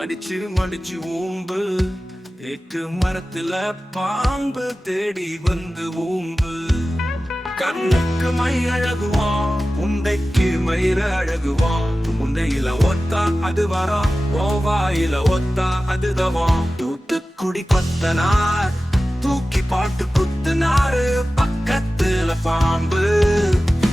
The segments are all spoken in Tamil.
அடிச்சு மடிச்சு ஊம்பு. தேக்கு மரத்துல பாம்பு தேடி வந்து ஊம்பு. கண்ணுக்கு மை அழகுவான் உண்டைக்கு மயிர அழகுவான் உண்டையில ஒத்தா அது வரா ஓவாயில ஒத்தா அது தவான் தூத்துக்குடி கொத்தனார் தூக்கி பாட்டு குத்துனாரு. பக்கத்துல பாம்பு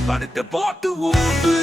படுத்த போட்டு ஊம்பு.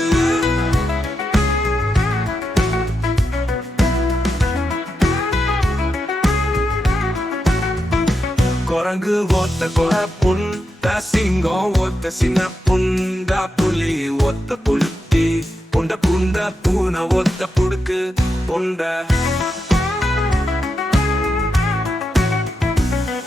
குரங்கு ஒத்த கொர புண்ட சிங்கம் ஒத்த சின்ன புண்டா புலி ஒத்த புழுத்தி புண்ட புண்ட பூனை ஒத்த புடுக்கு புண்ட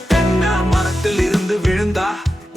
தென்னை மரத்தில் இருந்து விழுந்தா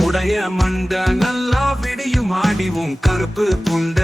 உடைய மண்ட நல்லா விடியும் ஆடிவும் கருப்பு புண்ட.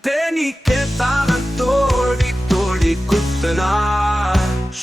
தேனி கேத்தான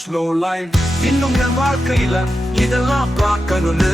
ஸ்லோ லைஃப் இன்னும் என் வாழ்க்கையில இதெல்லாம் பார்க்கணும்னு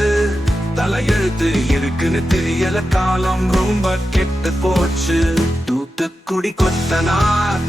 தலையெழுத்து இருக்குன்னு தெரியல. காலம் ரொம்ப கெட்டு போச்சு. தூத்துக்குடி கொத்தனார்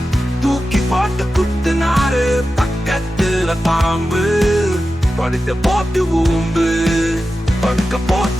தூக்கி பாட்டு குத்துனாரு. பக்கத்துல பாம்பு படுத்த போட்டு ஊம்பு படுக்க போட்டு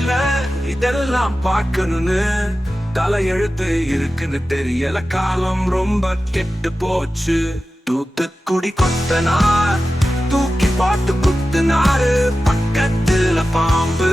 தெரியல. இதெல்லாம் பார்க்கணும்னு தலையெழுத்து இருக்குன்னு தெரியல. காலம் ரொம்ப கெட்டு போச்சு. தூத்துக்குடி கொத்தனார் தூக்கி பாட்டு குத்துனாரு. பக்கத்துல பாம்பு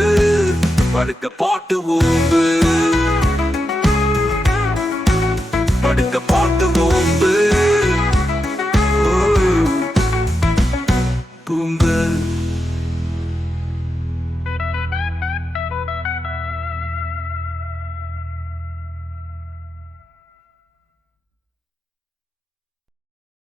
படுக்க போட்டு ஊம்பு. படுக்க